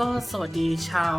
ก็สวัสดีชาว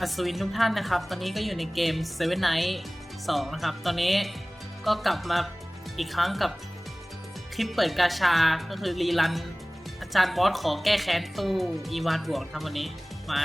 อัศวินทุกท่านนะครับ ตอนนี้ก็อยู่ในเกม Seven Night 2 นะครับ ตอนนี้ก็กลับมาอีกครั้งกับคลิปเปิดกาชา ก็คือรีรัน อาจารย์บอสขอแก้แค้นตู้อีวานบวกทำวันนี้มา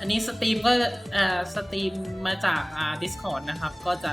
อันนี้สตรีมก็เอ่อสตรีมมาจากอ่า Discord นะครับ ก็จะ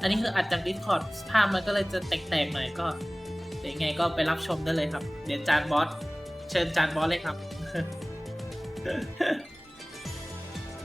อันนี้คืออัดจาก Discord ภาพมันก็เลยจะแตกๆหน่อยก็เดี๋ยวยังไงก็ไปรับชมได้เลยครับ เดี๋ยวจานบอสเชิญจานบอสเลยครับ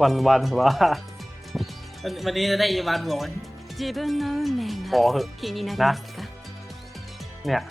วันวันว่า วันวันนี้จะได้อีวานบวกไหม 自分の運命 พอ が เหอะ 気になりますか เนี่ย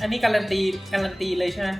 อันนี้การันตีการันตีเลยใช่ไหม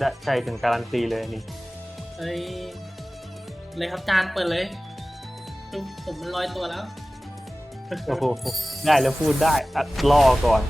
จะใจถึงการันตีเลยนี่ เอ้ยเลยครับจานเปิดเลยดูผมมันลอยตัวแล้ว โอ้โหได้แล้วพูดได้อัดล่อก่อน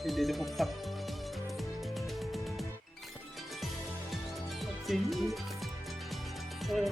เดี๋ยวเดี๋ยวผมขับจริงเออ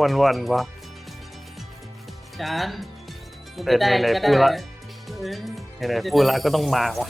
วันวันว่าจานมันจะได้เออไหนๆก็ได้พูดละเออไหนๆพูดแล้วก็ต้องมาวะ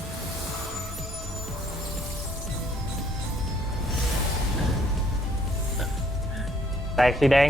แตกสีแดง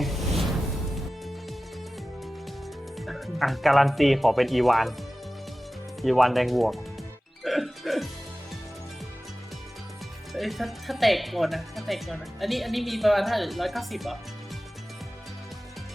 อะการันตีขอเป็นอีวาน อีวานแดงบวก เอ้ยถ้าถ้าแตกก่อนนะถ้าแตกก่อนนะอันนี้อันนี้มีประมาณเท่าไหร่ร้อยเก้าสิบเหรอ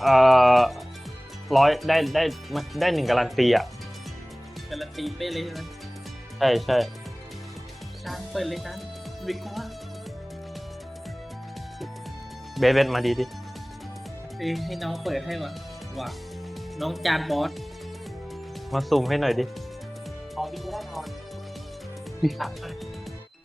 เอ่อร้อยได้ได้ได้หนึ่งการันตีอะ การันตีเป๊ะเลยใช่ไหมใช่ใช่จานเปิดเลยจานวิกว่าเบสเบสมาดีดิเอ้ยให้น้องเปิดให้วะว่ะ น้องจานบอสมาซูมให้หน่อยดิขอดีก็ได้นอน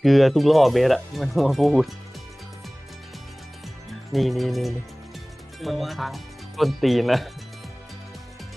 เกลือทุกรอบเบสอะมันมาพูด นี่นี่นี่นี่เออวะต้นตีนนะ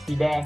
สีแดง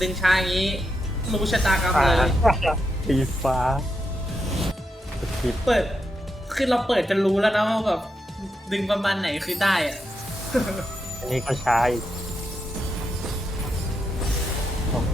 ดึงชาอย่างนี้ รู้ชะตากรรมฟ้าเลย สีฟ้าปิดเปิด คือเราเปิดจะรู้แล้วนะว่าแบบดึงประมาณไหนคือได้อะ อันนี้ก็ใช้โอ้โห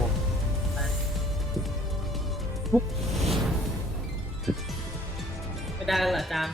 ไม่ได้แล้วเหรอจาน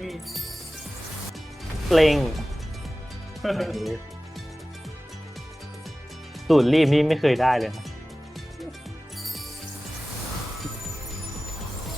นี่เล็งสูตรรีบนี่ไม่เคยได้เลยนะ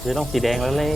หรือต้องสีแดงแล้วเล่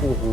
โอ้โห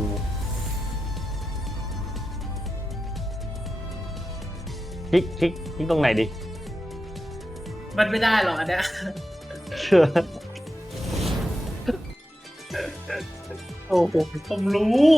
คลิกคลิกคลิกตรงไหนดิมันไม่ได้หรอกอันเนี้ยเชื่อโอ้โหผมรู้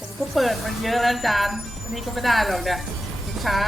ผมก็เปิดมันเยอะแล้วจานอันนี้ก็ไม่ได้หรอกเนี่ยดึงช้า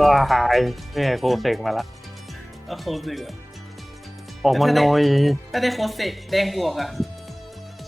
ว้ายนี่ไงโคเซกมาละโอ้โหเสือออกมาหน่อยถ้าได้โคเซตแดงบวกอะ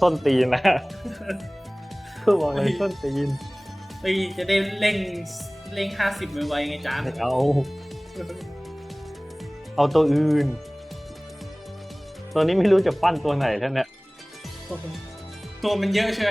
ส้นตีนนะคือบอกเลยส้นตีนเฮ้ยจะได้เร่งเร่งห้าสิบไวๆไงจานไม่เอาเอาตัวอื่น ตัวนี้ไม่รู้จะปั้นตัวไหนแล้วเนี่ยตัวมันเยอะใช่ไหม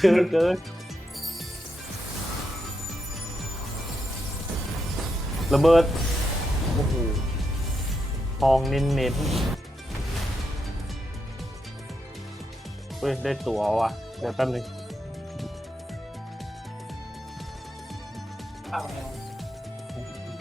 เกินเกินระเบิดโอ้โหทองเน้นเน้นๆเฮ้ย ได้ตัวว่ะ เดี๋ยวแป๊บนึง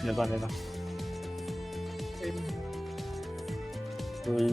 เดี๋ยวก่อนเดี๋ยวก่อนเฮ้ย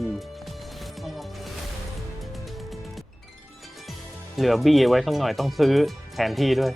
เหลือบี้ไว้สักหน่อยต้องซื้อแผนที่ด้วย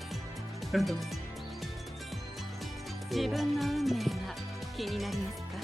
自分の運命が気になりますか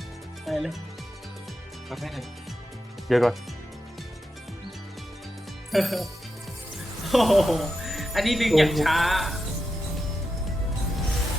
ไปเลย เดี๋ยวก่อน โอ้โหอันนี้ดึงอย่างช้า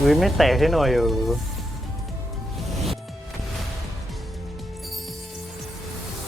เฮ้ยไม่แตกให้หน่อยเออ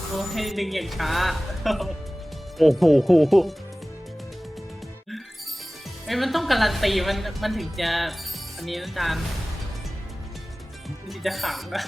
โอ้ให้ดึงอย่างช้า โอ้โหไอ้ยมันต้องการันตีมันมันถึงจะ อันนี้นะจานมันถึงจะขังนะ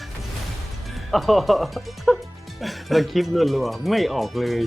แล้วคลิปรัวๆไม่ออกเลย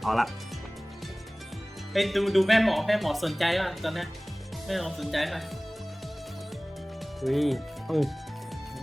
เอาละเฮ้ยดูดูแม่หมอแม่หมอสนใจป่ะตอนเนี้ยแม่หมอสนใจป่ะ เฮ้ยต้อง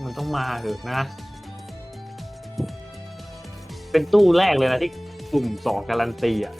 มันต้องมาเถอะนะ เป็นตู้แรกเลยนะที่กลุ่มสองการันตีอะ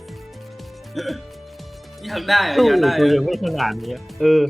อยากได้เหรอตู้อยากได้คือเหรยัองไม่ขนาดนี้อะเออ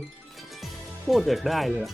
พูดอยากได้เลยอะ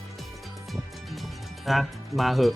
นะมาเหอะ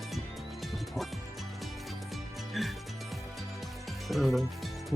เออ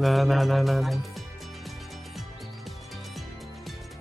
นะนะนะนะนะ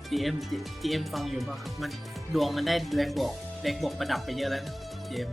จีเอ็มจีเอ็มฟังอยู่ป่ะครับ มันดวงมันได้แรงบวก แรงบวกประดับไปเยอะแล้วนะจีเอ็ม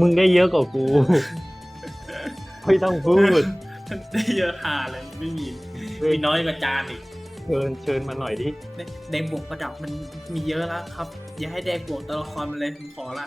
มึงได้เยอะกว่ากู ไม่ต้องพูด ได้เยอะหาเลยไม่มีเฮ้ยมีน้อยกว่าจานอีกเชิญเชิญมาหน่อยดิแดงบวกประดับมันมีเยอะแล้วครับ อย่าให้แดงบวกตัวละครมันเลยผมขอละ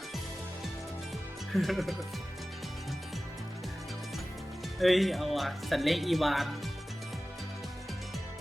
เฮ้ยเอาอะสัตว์เลี้ยงอีวาน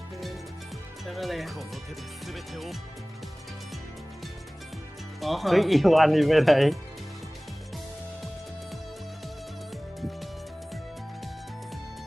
เออแล้วก็เลย อ๋อเฮ้ยอีวานนี่ไปไหน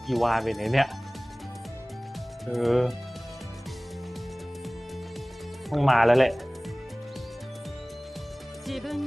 อีวานไปไหนเนี่ย เออต้องมาแล้วแหละ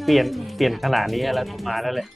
เปลี่ยนเปลี่ยนขนาดนี้แล้วต้องมาแล้วแหละ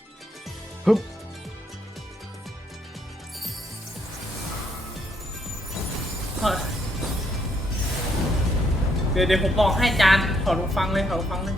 ฮึบเดี๋ยวผมบอกให้จานขอรูฟังเลยขอรูฟังเลย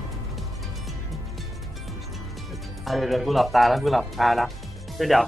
อะเดี๋ยวเดี๋ยวกูหลับตาแล้วกูหลับตาแล้วเดี๋ยวเดี๋ยว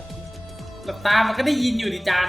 หลับตามันก็ได้ยินอยู่ดิจาน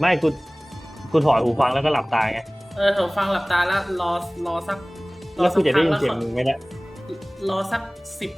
ไม่กูกูถอดหูฟังแล้วก็หลับตาไงเออถอดหูฟังหลับตาแล้วรอรอสักรอแล้วสักูจะได้ยินพักเสียงมึงไหมเนี่ย รอสักสิบ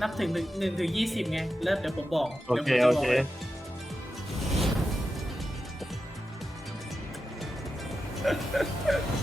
นับถึงหนึ่งหนึ่งถึงยี่สิบไงแล้วเดี๋ยวผมบอกโอเค ดี๋ยวโอผมเคจะบอกเ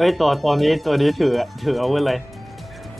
ฮ้ยตัวตัวนี้ตัวนี้ถือถืออาวุธอะไร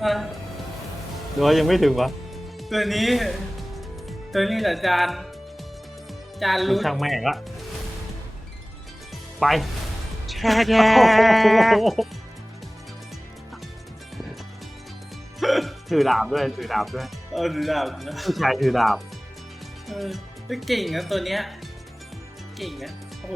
อะหรือว่ายังไม่ถึงวะตัวนี้ ตัวนี้แหละจาน จานมึงรู้ช่างแม่งละไปแช่แถือดาบด้วยถือดาบด้วยเออดูดาวนะผู้ชายถือดาบเออเฮ้ยเก่งนะตัวเนี้ย เก่งนะ โอ้โห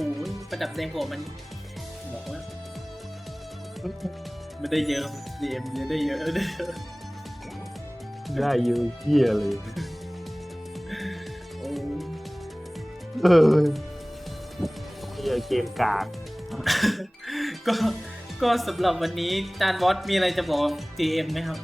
ประดับแดงโกว่ามันบอกว่า ไม่ได้เยอะเดียมนได้เยอะได้เยอะได้เยอะเหี้ยเลยโอ้เออเหี้ยเกมกลางก็ก็สำหรับวันนี้จานวอตมีอะไรจะบอก GM ไหมครับ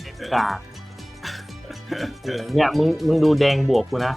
เกมกลางเออเนี่ยมึงมึงดูแดงบวกกูนะ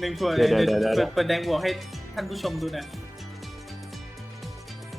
หนึ่งขวดเดี๋ยวเดี๋ยวเดี๋ยวเปิดเปิดแดงบวกให้ท่านผู้ชมดูหนะ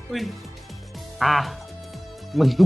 อุ้ย อะมึงดู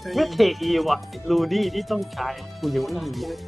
เฮ้ยไม่เทอีวะรูดี้ที่ต้องใช้กูยังไม่มีเลย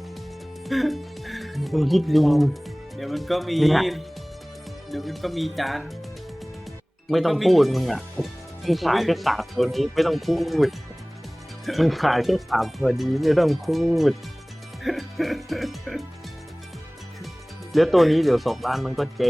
มึงคิดดู เดี๋ยวมันก็มี เนี่ย เดี๋ยวมันก็มีจาน ไม่ต้องพูดมึงอะมึงขายแค่สามตัวนี้ไม่ต้องพูดมึงขายแค่สามตัวนี้ไม่ต้องพูดแล้วตัวนี้เดี๋ยวสองล้านมันก็เจ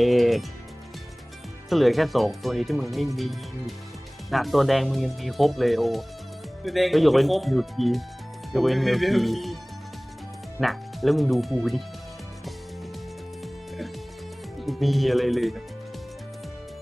กก็เหลือแค่สองตัวนี้ที่มึงไม่มีนะตัวแดงมึงยังมีครบเลยโอคือแดงก็ยกเว้นครบยูทียกเว้นเมลทีน่ะแล้วมึงดูกูดิมีอะไรเลยนะ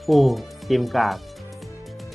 โอ้เกมกาก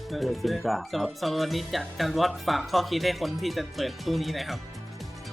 เออเออจริงจ้ะสำหรับสำหรับวันนี้จะจานวอตฝากข้อคิดให้คนที่จะเปิดตู้นี้หน่อยครับ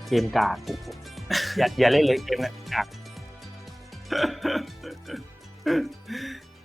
เกมกากอย่าอย่าเล่นเลยเกมนะกาก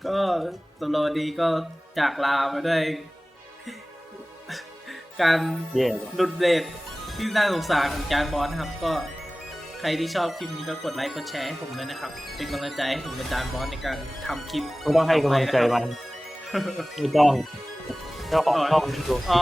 ก็สำหรับวันนี้ก็จากลาไปด้วย การแย่ว่ะหลุดเรทที่น่าสงสารของจานบอลนะครับ ก็ใครที่ชอบคลิปนี้ก็กดไลค์กดแชร์ให้ผมด้วยนะครับ เป็นกำลังใจให้ผมกับจานบอลในการทำคลิปไม่ต้องให้กำลังใจมันไม่ต้องเจ้าของช่องนี่ดูอ๋อ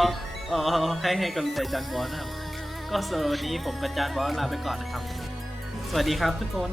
อ๋อให้ให้กำลังใจจานบอลนะครับ ก็สำหรับวันนี้ผมกับจานบอลลาไปก่อนนะครับ สวัสดีครับทุกคน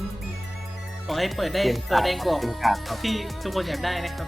ขอให้เปิดได้เกมตัวกากแดงกว่าเกมกากครับที่ทุกคนอยากได้นะครับ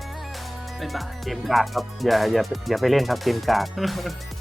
บ๊ายบาย เกมกากครับอย่าอย่าอย่าไปเล่นครับเกมกากบ